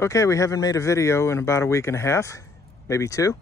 Okay, we haven't made a video in about a week and a half, maybe two.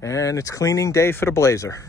And it's cleaning day for the Blazer.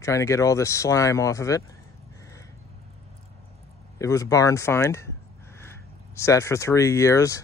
Trying to get all this slime off of it. It was a barn find. Sat for three years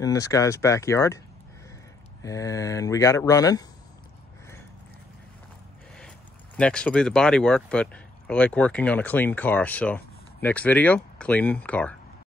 in this guy's backyard. And we got it running. Next will be the body work, but I like working on a clean car. So next video, clean car.